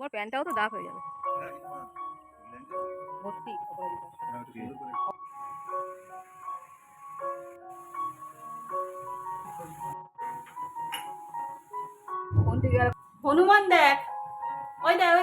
তোমার প্যান্টটাও তো দাগ হয়ে যাবে। ভর্তি? হনুমান দেখ। ওই দেখ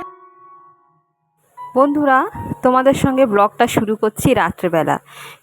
বন্ধুরা তোমাদের সঙ্গে ব্লগটা শুরু করছি রাত্রেবেলা।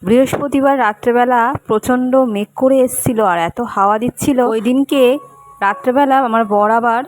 বৃহস্পতিবার রাত্রেবেলা প্রচণ্ড মেঘ করে এসছিল আর এত হাওয়া দিচ্ছিল। ওই দিনকে রাত্রেবেলা আমার বর আবার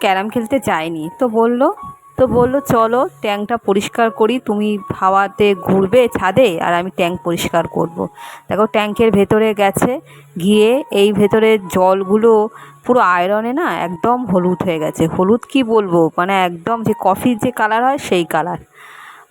ক্যারাম খেলতে যায়নি। তো বলল, তো বলল, চলো ট্যাঙ্কটা পরিষ্কার করি, তুমি হাওয়াতে ঘুরবে ছাদে, আর আমি ট্যাঙ্ক পরিষ্কার করব। দেখো ট্যাঙ্কের ভেতরে গেছে, গিয়ে এই ভেতরে জলগুলো পুরো আয়রনে না একদম হলুদ হয়ে গেছে। হলুদ কি বলব? মানে একদম যে কফির যে কালার হয়, সেই কালার।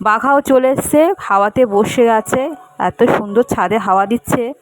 বাঘাও চলে এসছে, হাওয়াতে বসে আছে, এত সুন্দর ছাদে হাওয়া দিচ্ছে।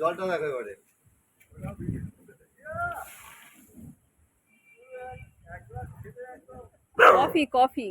জলটা কফি কফি।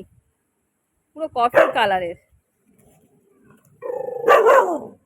পুরো কফির কালারের।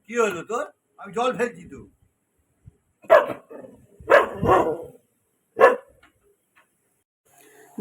কি হলো তোর? আমি জল ফেলছি তো।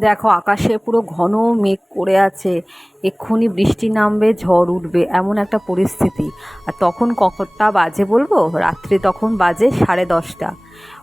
দেখো, আকাশে পুরো ঘন মেঘ করে আছে। এক্ষুনি বৃষ্টি নামবে, ঝড় উঠবে, এমন একটা পরিস্থিতি। আর তখন কখনটা বাজে বলব? রাত্রে তখন বাজে সাড়ে দশটা।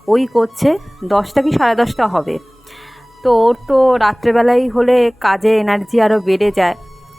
ওই করছে, দশটা কি সাড়ে দশটা হবে? তো ওর তো রাত্রেবেলাই হলে কাজে এনার্জি আরও বেড়ে যায়।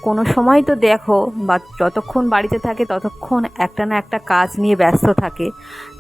কোনো সময় তো দেখো, বা যতক্ষণ বাড়িতে থাকে ততক্ষণ একটা না একটা কাজ নিয়ে ব্যস্ত থাকে।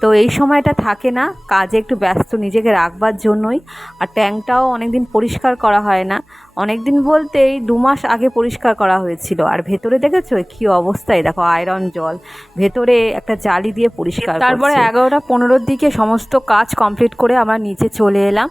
তো এই সময়টা থাকে না, কাজে একটু ব্যস্ত, নিজেকে রাখবার জন্যই। আর ট্যাঙ্কটাও অনেক দিন পরিষ্কার করা হয় না। অনেক দিন বলতেই দু মাস আগে পরিষ্কার করা হয়েছিল। আর ভেতরে দেখেছ? কি অবস্থায়? দেখো আয়রন জল। ভেতরে একটা জালি দিয়ে পরিষ্কার তারপরে এগারোটা পনেরোর দিকে সমস্ত কাজ কমপ্লিট করে আমরা নিচে চলে এলাম।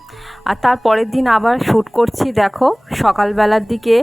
আর তার পরের দিন আবার শ্যুট করছি দেখো। সকালবেলার দিকে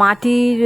মাটির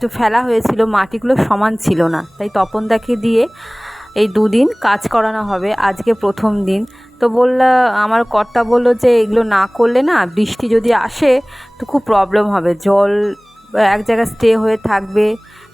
তো ফেলা হয়েছিল মাটিগুলো সমান ছিল না। তাই তপনদাকে দিয়ে এই দুদিন কাজ করানো হবে, আজকে প্রথম দিন। তো বললা, আমার কর্তা বলল যে এগুলো না করলে না বৃষ্টি যদি আসে তো খুব প্রবলেম হবে। জল এক জায়গায় স্টে হয়ে থাকবে,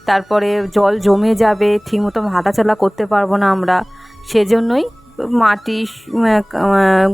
তারপরে জল জমে যাবে ঠিক ঠিকমতো হাঁটাচলা করতে পারব না আমরা। সেজন্যই মাটি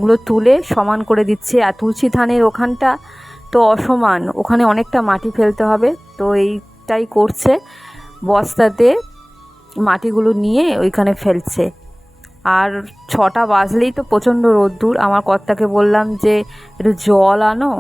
গুলো তুলে সমান করে দিচ্ছে। আর তুলসী ধানের ওখানটা তো অসমান, ওখানে অনেকটা মাটি ফেলতে হবে। তো এইটাই করছে বস্তাতে। মাটিগুলো নিয়ে ওইখানে ফেলছে। আর ছটা বাজলেই তো প্রচণ্ড রোদ্দুর। আমার কর্তাকে বললাম যে, একটু জল আনো।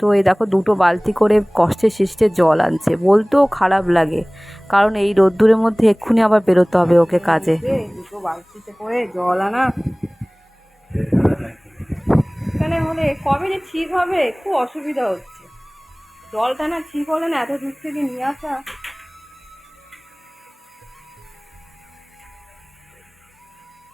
তো এই দেখো, দুটো বালতি করে কষ্টে সৃষ্টে জল আনছে। বলতেও খারাপ লাগে, কারণ এই রোদ্দুরের মধ্যে এক্ষুনি আবার বেরোতে হবে ওকে কাজে। দুটো বালতিতে করে জল আনা। এখানে হলে কবে যে ঠিক হবে, খুব অসুবিধা হচ্ছে। জলটা না ঠিক হলে না এত দূর থেকে নিয়ে আসা।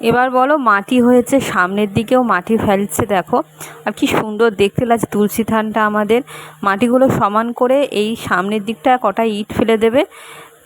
এবার বলো, মাটি হয়েছে, সামনের দিকেও মাটি ফেলছে, দেখো। আর কি সুন্দর দেখতে লাগছে তুলসী থানটা আমাদের। মাটিগুলো সমান করে এই সামনের দিকটা কটা ইট ফেলে দেবে,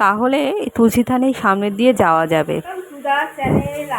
তাহলে তুলসী থানে এই সামনের দিয়ে যাওয়া যাবে।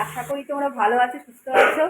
আশা করি তোমরা ভালো আছো, সুস্থ আছো।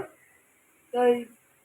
তো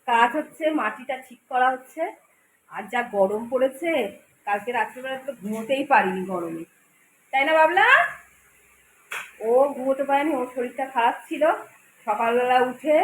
কাজ হচ্ছে, মাটিটা ঠিক করা হচ্ছে। আর যা গরম পড়েছে, কালকে রাত্রিবেলা তো ঘুমোতেই পারিনি গরমে। তাই না, বাবলা? ও ঘুমোতে পারেনি, ওর শরীরটা খারাপ ছিল। সকালবেলা উঠে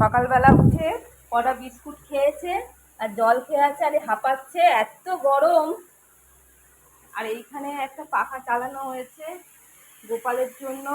সকালবেলা উঠে কটা বিস্কুট খেয়েছে, আর জল খেয়ে আছে, আর হাঁপাচ্ছে, এত গরম। আর এইখানে একটা পাখা চালানো হয়েছে গোপালের জন্য।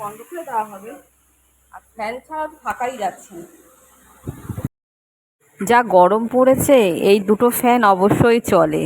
বন্ধ করে দেওয়া হবে। আর ফ্যান ছাড়া তো থাকাই যাচ্ছে যা গরম পড়েছে, এই দুটো ফ্যান অবশ্যই চলে।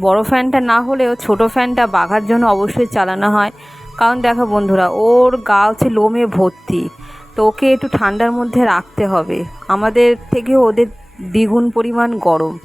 বড় ফ্যানটা না হলেও ছোট ফ্যানটা বাঘার জন্য অবশ্যই চালানো হয়। কারণ দেখো বন্ধুরা, ওর গা হচ্ছে লোমে ভর্তি। তো ওকে একটু ঠান্ডার মধ্যে রাখতে হবে। আমাদের থেকে ওদের দ্বিগুণ পরিমাণ গরম।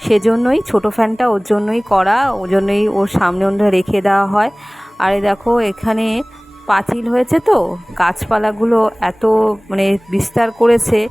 সেজন্যই ছোট ফ্যানটা ওর জন্যই করা, ওর জন্যই ওর সামনে ওটা রেখে দেওয়া হয়। আর দেখো, এখানে পাঁচিল হয়েছে তো, গাছপালাগুলো এত মানে বিস্তার করেছে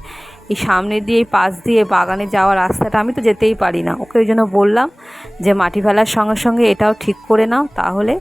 এই সামনে দিয়ে, এই পাশ দিয়ে বাগানে যাওয়ার রাস্তাটা আমি তো যেতেই পারি না। ওকে ওই জন্য বললাম যে, মাটি ফেলার সঙ্গে সঙ্গে এটাও ঠিক করে নাও, তাহলে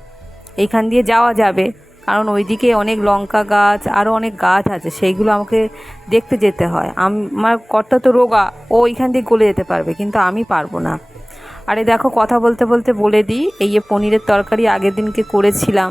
এইখান দিয়ে যাওয়া যাবে। কারণ ওইদিকে অনেক লঙ্কা গাছ আরও অনেক গাছ আছে, সেইগুলো আমাকে দেখতে যেতে হয়। আমার কর্তা তো রোগা, ও ওইখান দিয়ে গলে যেতে পারবে, কিন্তু আমি পারব না। আরে দেখো, কথা বলতে বলতে বলে দিই, এই যে পনিরের তরকারি আগের দিনকে করেছিলাম,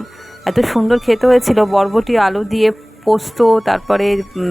এত সুন্দর খেতে হয়েছিল, বরবটি, আলু দিয়ে পোস্ত, তারপরে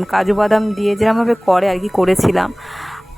কাজু বাদাম দিয়ে যেরকমভাবে করে আর কি করেছিলাম।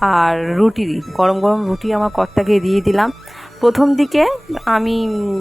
আর রুটি, গরম গরম রুটি আমার কর্তাকে দিয়ে দিলাম। প্রথম দিকে আমি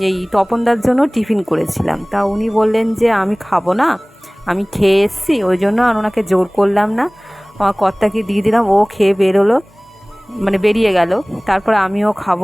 এই তপনদার জন্য টিফিন করেছিলাম। তা উনি বললেন যে, আমি খাব না, আমি খেয়ে এসছি, ওই জন্য আর ওনাকে জোর করলাম না। আমার কর্তাকে দিয়ে দিলাম, ও খেয়ে বেরোলো মানে বেরিয়ে গেল। তারপর আমিও খাব।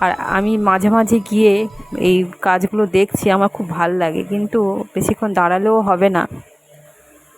আর আমি মাঝে মাঝে গিয়ে এই কাজগুলো দেখছি আমার খুব ভালো লাগে কিন্তু বেশিক্ষণ দাঁড়ালেও হবে না।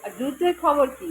আর যুদ্ধের খবর কি?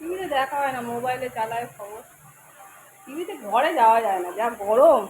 টিভিতে দেখা হয় না মোবাইলে চালায় খবর। টিভিতে ঘরে যাওয়া যায় না যা গরম।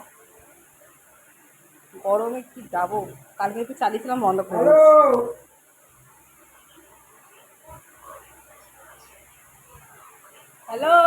গরমে কি যাব? কালকে একটু চালিয়েছিলাম বন্ধ করে হ্যালো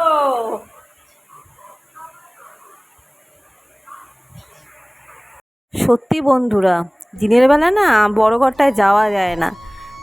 সত্যি বন্ধুরা, দিনের বেলা না বড় ঘরটায় যাওয়া যায় না।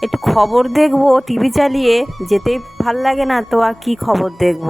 একটু খবর দেখব, টিভি চালিয়ে যেতেই ভালো লাগে না তো আর কি খবর দেখব।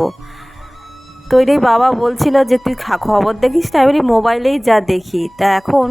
তো এটাই বাবা বলছিল যে, তুই খবর দেখিস না? এবারে মোবাইলেই যা দেখি। তা এখন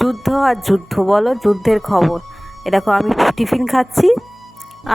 যুদ্ধ আর যুদ্ধ, বলো যুদ্ধের খবর। এরকম আমি টিফিন খাচ্ছি,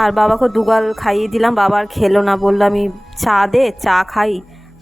আর বাবাকে দুগাল খাইয়ে দিলাম। বাবার খেলো না বলল আমি চা দে চা খাই,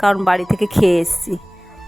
কারণ বাড়ি থেকে খেয়ে এসেছি।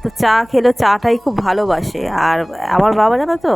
তো চা খেলে চাটাই খুব ভালোবাসে। আর আমার বাবা জানো তো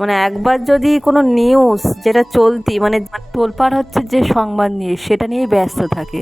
মানে একবার যদি কোনো নিউজ যেটা চলতি মানে তোলপাড় হচ্ছে যে সংবাদ নিয়ে, সেটা নিয়েই ব্যস্ত থাকে।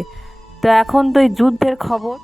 তো এখন তো এই যুদ্ধের খবর।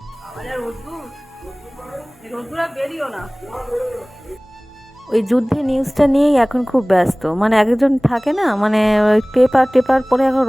ওই যুদ্ধের নিউজটা নিয়েই এখন খুব ব্যস্ত। মানে একজন থাকে না মানে ওই পেপার টেপার পরে এখন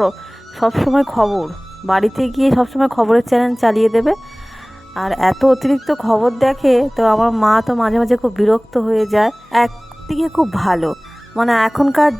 সবসময় খবর। বাড়িতে গিয়ে সবসময় খবরের চ্যানেল চালিয়ে দেবে। আর এত অতিরিক্ত খবর দেখে তো আমার মা তো মাঝে মাঝে খুব বিরক্ত হয়ে যায়। একদিকে খুব ভালো মানে এখনকার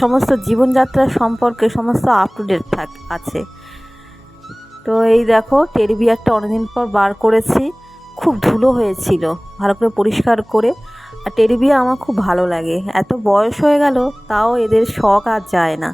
সমস্ত জীবনযাত্রা সম্পর্কে সমস্ত আপ টু ডেট থাক, আছে। তো এই দেখো টেডি বিয়ারটা অনেকদিন পর বার করেছি, খুব ধুলো হয়েছিল, ভালো করে পরিষ্কার করে। আর টেডি আমার খুব ভালো লাগে, এত বয়স হয়ে গেল, তাও এদের শখ আর যায় না।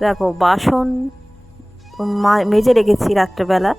দেখো, বাসন মেজে রেখেছি রাত্রেবেলা।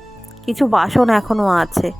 কিছু বাসন এখনও আছে।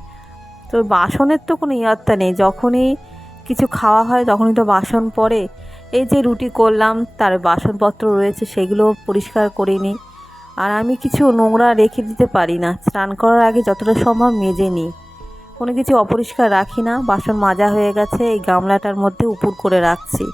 তো বাসনের তো কোনো ইয়াত্তা নেই। যখনই কিছু খাওয়া হয়, তখনই তো বাসন পড়ে। এই যে রুটি করলাম, তার বাসনপত্র রয়েছে, সেগুলো পরিষ্কার করে নিই। আর আমি কিছু নোংরা রেখে দিতে পারি না। স্নান করার আগে যতটা সম্ভব মেজে নিই। কোনো কিছু অপরিষ্কার রাখি না। বাসন মাজা হয়ে গেছে, এই গামলাটার মধ্যে উপুর করে রাখছি।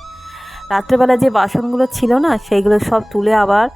রাত্রেবেলা যে বাসনগুলো ছিল না সেইগুলো সব তুলে আবার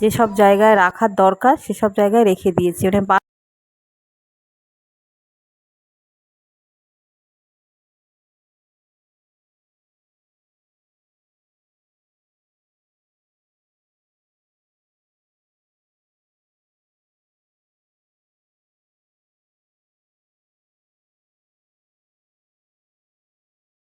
যেসব জায়গায় রাখার দরকার সেসব জায়গায় রেখে দিয়েছি। মানে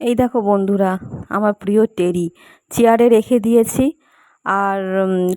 এই দেখো বন্ধুরা, আমার প্রিয় টেরি, চেয়ারে রেখে দিয়েছি আর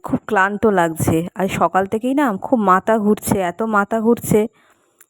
খুব ক্লান্ত লাগছে। আর সকাল থেকেই না খুব মাথা ঘুরছে, এত মাথা ঘুরছে।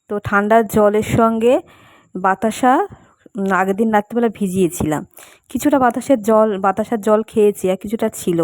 তো ঠান্ডার জলের সঙ্গে বাতাসা আগের দিন রাত্রিবেলা ভিজিয়েছিলাম। কিছুটা বাতাসের জল, বাতাসার জল খেয়েছি আর কিছুটা ছিল।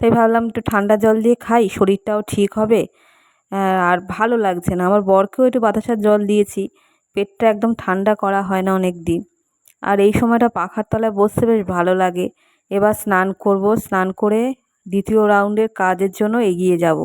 তাই ভাবলাম একটু ঠান্ডা জল দিয়ে খাই, শরীরটাও ঠিক হবে। আর ভালো লাগছে না, আমার বরকেও একটু বাতাসার জল দিয়েছি। পেটটা একদম ঠান্ডা করা হয় না অনেক দিন আর এই সময়টা পাখার তলায় বসতে বেশ ভালো লাগে। এবার স্নান করব। স্নান করে দ্বিতীয় রাউন্ডের কাজের জন্য এগিয়ে যাব।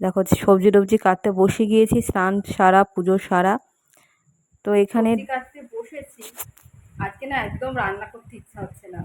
দেখো সবজি টবজি কাটতে বসে গিয়েছি। স্নান সারা, পুজো সারা। তো এখানে কাটতে বসেছি। আজকে না একদম রান্না করতে ইচ্ছা হচ্ছে না।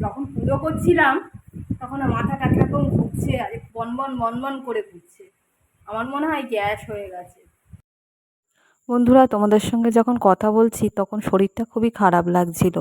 যখন পুজো করছিলাম, তখন মাথাটা কীরকম ঘুরছে, আর বনবন বনবন করে ঘুরছে। আমার মনে হয় গ্যাস হয়ে গেছে। বন্ধুরা, তোমাদের সঙ্গে যখন কথা বলছি, তখন শরীরটা খুবই খারাপ লাগছিল।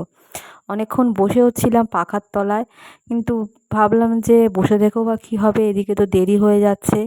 অনেকক্ষণ বসেও ছিলাম পাখার তলায়, কিন্তু ভাবলাম যে বসে দেখো বা কী হবে, এদিকে তো দেরি হয়ে যাচ্ছে।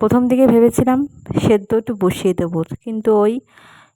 প্রথম দিকে ভেবেছিলাম সেদ্ধ একটু বসিয়ে দেবো, কিন্তু ওই,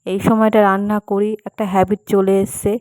এই সময়টা রান্না করি, একটা হ্যাবিট চলে এসছে।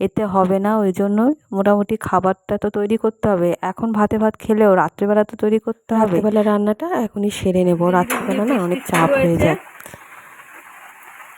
এতে হবে না, ওই জন্য মোটামুটি খাবারটা তো তৈরি করতে হবে। এখন ভাতে ভাত খেলেও রাত্রিবেলা তো তৈরি করতে হবে। রাত্রিবেলা রান্নাটা এখনই সেরে নেব। রাত্রিবেলা না অনেক চাপ হয়ে যায়।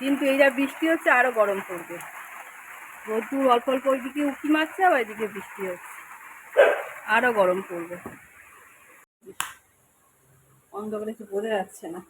কিন্তু এই যা বৃষ্টি হচ্ছে আরও গরম পড়বে। রোদ্দুর অল্প অল্প ওইদিকে উঁকি মারছে, আবার এদিকে বৃষ্টি হচ্ছে। আরও গরম পড়বে। অন্ধকারে কিছু বোঝা যাচ্ছে না।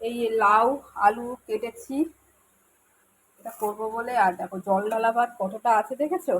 এই লাউ, আলু কেটেছি। এটা করব বলে, আর দেখো, জল ঢালা ভাত কতটা আছে দেখেছ?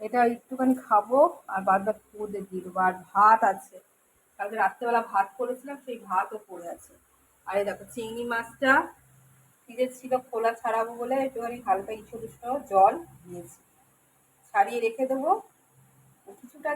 এটা একটুখানি খাব, আর বাদ পুকুরে দিয়ে দেবো। আর ভাত আছে। কালকে রাত্রেবেলা ভাত করেছিলাম, সেই ভাতও পড়ে আছে। আর দেখো, চিংড়ি মাছটা ফ্রিজে ছিল, খোলা ছাড়াবো বলে একটুখানি হালকা ইঁচড় জল দিয়েছি। ছাড়িয়ে রেখে দেবো। কিছুটা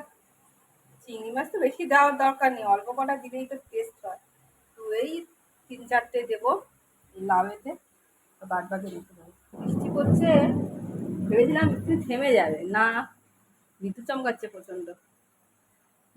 চিংড়ি মাছ তো বেশি দেওয়ার দরকার নেই, অল্প কটা দিলেই তো টেস্ট হয়। তো এই তিন চারটে দেবো লাউয়েতে বাদ বাকি রেখে দেবো। বৃষ্টি পড়ছে ভেবেছিলাম বৃষ্টি থেমে যাবে। না বিদ্যুৎ চমকাচ্ছে প্রচণ্ড।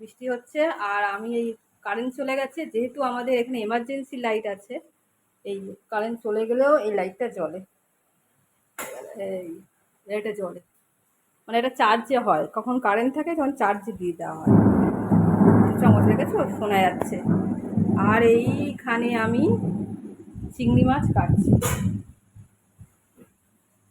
বৃষ্টি হচ্ছে, আর আমি এই কারেন্ট চলে গেছে, যেহেতু আমাদের এখানে এমার্জেন্সি লাইট আছে, এই কারেন্ট চলে গেলেও এই লাইটটা জ্বলে। এই লাইটটা জ্বলে। মানে এটা চার্জে হয়, কখন কারেন্ট থাকে তখন চার্জে দিয়ে দেওয়া হয়। চমক দেখেছ শোনা যাচ্ছে। আর এইখানে আমি চিংড়ি মাছ কাটছি।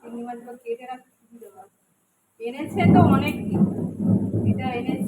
চিংড়ি কেটে এনেছে তো অনেক এটা এনেছে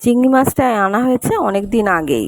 চিংড়ি মাছটা আনা হয়েছে অনেক দিন আগেই।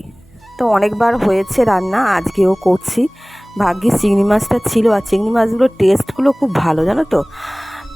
তো অনেকবার হয়েছে রান্না, আজকেও করছি। ভাগ্যিস চিংড়ি মাছটা ছিল আর চিংড়ি মাছগুলোর টেস্টগুলো খুব ভালো, জানো তো?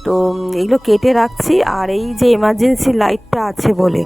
তো এগুলো কেটে রাখছি আর এই যে এমার্জেন্সি লাইটটা আছে বলে,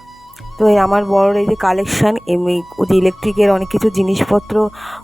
তো আমার বড় এই যে কালেকশান এমনি ওই যে ইলেকট্রিকের অনেক কিছু জিনিসপত্র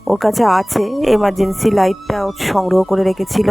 ওর কাছে আছে। এমার্জেন্সি লাইটটা ও সংগ্রহ করে রেখেছিল।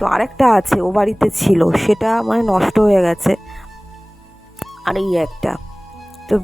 তো আরেকটা আছে ও বাড়িতে ছিল, সেটা মানে নষ্ট হয়ে গেছে। আর এই একটা। তো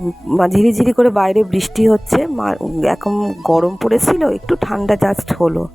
ঝিরিঝিরি করে বাইরে বৃষ্টি হচ্ছে, মা- এখন গরম পড়েছিল, একটু ঠান্ডা জাস্ট হলো।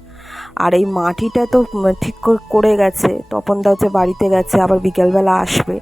আর এই মাটিটা তো ঠিক করে- গেছে, তপনদা হচ্ছে বাড়িতে গেছে, আবার বিকেলবেলা আসবে।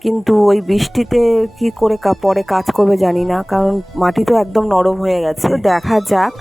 কিন্তু ওই বৃষ্টিতে কি করে পরে কাজ করবে জানি না, কারণ মাটি তো একদম নরম হয়ে গেছে। দেখা যাক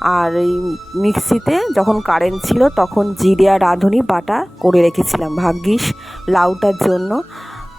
আর এই মিক্সিতে যখন কারেন্ট ছিল তখন জিরে আর রাঁধুনি বাটা করে রেখেছিলাম, ভাগ্যিস লাউটার জন্য।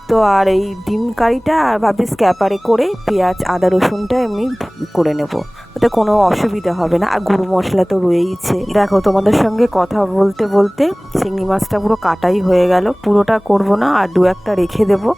তো আর এই ডিম কারিটা আর ভাবছি স্ক্যাপারে করে পেঁয়াজ, আদা, রসুনটা এমনি করে নেব। ওতে কোনো অসুবিধা হবে না। আর গুঁড়ো মশলা তো রয়েইছে। দেখো তোমাদের সঙ্গে কথা বলতে বলতে চিংড়ি মাছটা পুরো কাটাই হয়ে গেল। পুরোটা করব না, আর দু একটা রেখে দেব।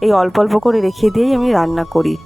এই অল্প অল্প করে রেখে দিয়েই আমি রান্না করি।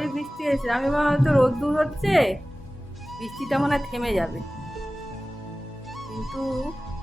এই বৃষ্টি এসে আমি ভাবলাম তো রোদ্দুর হচ্ছে। বৃষ্টিটা মনে হয় থেমে যাবে। কিন্তু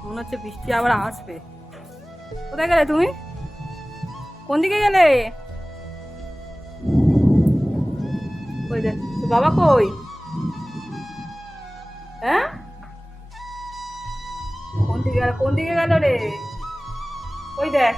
মনে হচ্ছে বৃষ্টি আবার আসবে। কোথায় গেলে তুমি? কোন দিকে গেলে? দেখ বাবা কই? হ্যাঁ? কোন দিকে গেল, কোন দিকে গেল রে? ওই দেখ।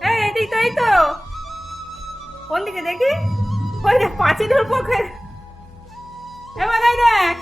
এই এই তো এই তো। কোন দিকে দেখি? ওই দেখ পাঁচিলের পক্ষে। এবার এই দেখ।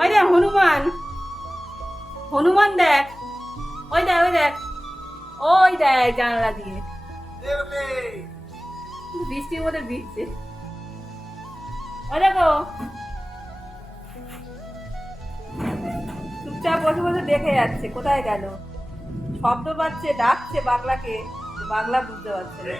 ওই দেখ হনুমান। হনুমান দেখ। ওই দেখ ওই দেখ। ওই দেখ জানলা দিয়ে। বৃষ্টির মধ্যে ভিজছে। ওই দেখো। চুপচাপ বসে বসে দেখে যাচ্ছে কোথায় গেল? শব্দ পাচ্ছে ডাকছে বাংলাকে। বাংলা বুঝতে পারছে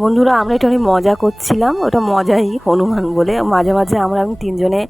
বন্ধুরা আমরা অনেক মজা করছিলাম। ওটা মজাই হনুমান বলে। মাঝে মাঝে আমরা আমি তিনজনে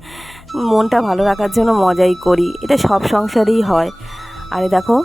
মনটা ভালো রাখার জন্য মজাই করি। এটা সব সংসারেই হয়। আরে দেখো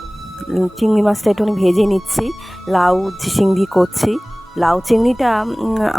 চিংড়ি মাছটা একটু ভেজে নিচ্ছি। লাউ চিংড়ি করছি। লাউ চিংড়িটা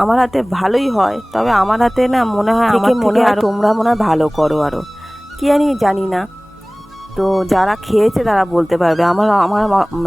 আমার হাতে ভালোই হয়। তবে আমার হাতে না মনে হয় আমার মনে হয় তোমরা মনে হয় ভালো করো আরও কি জানি জানি না। তো যারা খেয়েছে তারা বলতে পারবে। আমার আমার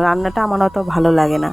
রান্নাটা আমার অত ভালো লাগে না।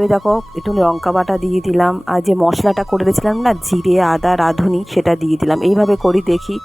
তো দেখো, একটু লঙ্কা বাটা দিয়ে দিলাম, আর যে মশলাটা করে দিয়েছিলাম না, জিরে, আদা, রাঁধুনি, সেটা দিয়ে দিলাম। এইভাবে করি দেখি,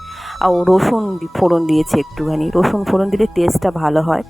আর রসুন ফোড়ন দিয়েছি একটুখানি। রসুন ফোড়ন দিলে টেস্টটা ভালো হয়।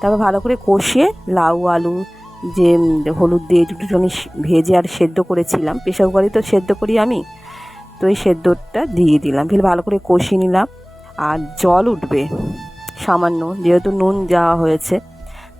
তারপর ভালো করে কষিয়ে লাউ, আলু, যে হলুদ দিয়ে একটুখানি ভেজে আর সেদ্ধ করেছিলাম। প্রেশার কুকারে তো সেদ্ধ করি আমি, তো এই সেদ্ধটা দিয়ে দিলাম। ফের ভালো করে কষিয়ে নিলাম, আর জল উঠবে। সামান্য, যেহেতু নুন দেওয়া হয়েছে।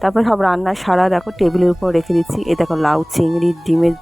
তারপর সব রান্না সারা দেখো টেবিলের উপর রেখে দিচ্ছি। এ দেখো লাউ, চিংড়ি, ডিমের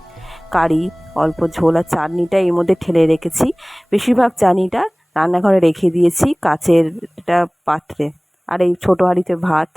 কারি, অল্প ঝোল আর চাটনিটা এর মধ্যে ঠেলে রেখেছি। বেশিরভাগ চাটনিটা রান্নাঘরে রেখে দিয়েছি কাচের একটা পাত্রে। আর এই ছোটো হাঁড়িতে ভাত।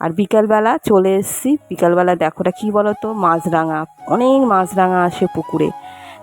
আর বিকালবেলা চলে এসেছি। বিকালবেলা দেখো ওটা কী বলো তো মাছরাঙা। অনেক মাছরাঙা আসে পুকুরে।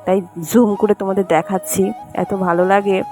তাই জুম করে তোমাদের দেখাচ্ছি। এত ভালো লাগে।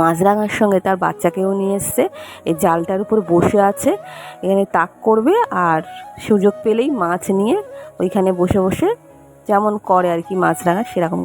মাছরাঙার সঙ্গে তার বাচ্চাকেও নিয়ে এসছে। এই জালটার উপর বসে আছে, এখানে তাক করবে আর সুযোগ পেলেই মাছ নিয়ে ওইখানে বসে বসে যেমন করে আর কি মাছরাঙা, সেরকম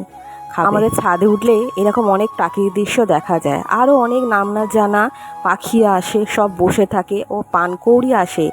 আমাদের ছাদে উঠলে এরকম অনেক প্রাকৃতিক দৃশ্য দেখা যায়। আরও অনেক নাম না জানা পাখি আসে, সব বসে থাকে, ও পানকৌড়ি আসে।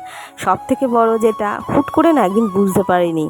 সব থেকে বড় যেটা, হুট করে না একদিন বুঝতে পারিনি।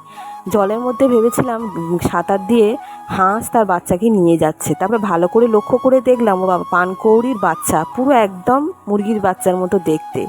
জলের মধ্যে ভেবেছিলাম সাঁতার দিয়ে হাঁস তার বাচ্চাকে নিয়ে যাচ্ছে। তারপরে ভালো করে লক্ষ্য করে দেখলাম, ও বাবা, পানকৌড়ির বাচ্চা, পুরো একদম মুরগির বাচ্চার মতো দেখতে।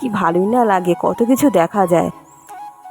কি ভালোই না লাগে, কত কিছু দেখা যায়।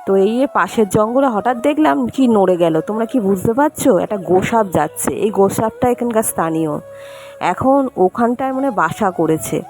তো এই পাশের জঙ্গলে হঠাৎ দেখলাম কি নড়ে গেল। তোমরা কি বুঝতে পারছ? একটা গোসাপ যাচ্ছে। এই গোসাপটা এখানকার স্থানীয়। এখন ওখানটায় মানে বাসা করেছে।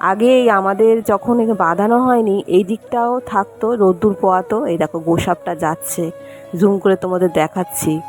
আগে আমাদের যখন বাঁধানো হয়নি, এই দিকটাও থাকতো, রোদ্দুর পোয়াতো এই দেখো গোসাপটা যাচ্ছে। জুম করে তোমাদের দেখাচ্ছি।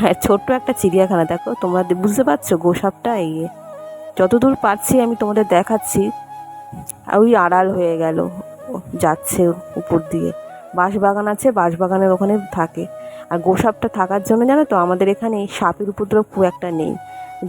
হ্যাঁ ছোট্ট একটা চিড়িয়াখানা, দেখো, তোমরা বুঝতে পারছ গোসাপটা এই যতদূর পারছি আমি তোমাদের দেখাচ্ছি। আর ওই আড়াল হয়ে গেল যাচ্ছে উপর দিয়ে। বাঁশবাগান আছে, বাঁশবাগানের ওখানে থাকে। আর গোসাপটা থাকার জন্য জানো তো, আমাদের এখানে সাপের উপদ্রব খুব একটা নেই।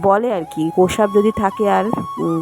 বলে আর কি, গোসাপ যদি থাকে আর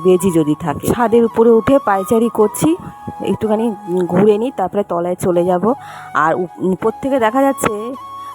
বেজি যদি থাকে। ছাদের উপরে উঠে পায়চারি করছি। একটুখানি ঘুরে নিই, তারপরে তলায় চলে যাব। আর উপর থেকে দেখা যাচ্ছে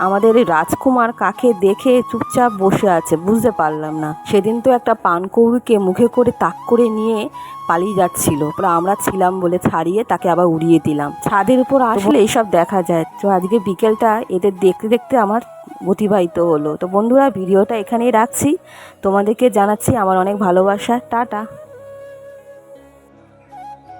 আমাদের রাজকুমার কাকে দেখে চুপচাপ বসে আছে, বুঝতে পারলাম না। সেদিন তো একটা পানকৌড়িকে মুখে করে তাক করে নিয়ে পালিয়ে যাচ্ছিল। পরে আমরা ছিলাম বলে ছাড়িয়ে তাকে আবার উড়িয়ে দিলাম। ছাদের উপর আসলে এইসব দেখা যায়। তো আজকে বিকেলটা এদের দেখতে দেখতে আমার অতিবাহিত হলো। তো বন্ধুরা, ভিডিওটা এখানেই রাখছি। তোমাদেরকে জানাচ্ছি আমার অনেক ভালোবাসা। টাটা।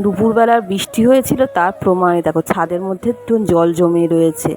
দুপুরবেলার বৃষ্টি হয়েছিল তার প্রমাণে। দেখো, ছাদের মধ্যে একটু জল জমে রয়েছে।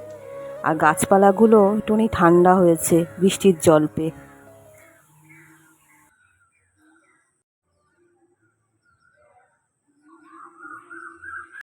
আর গাছপালাগুলো একটুখানি ঠান্ডা হয়েছে বৃষ্টির জল পেয়ে।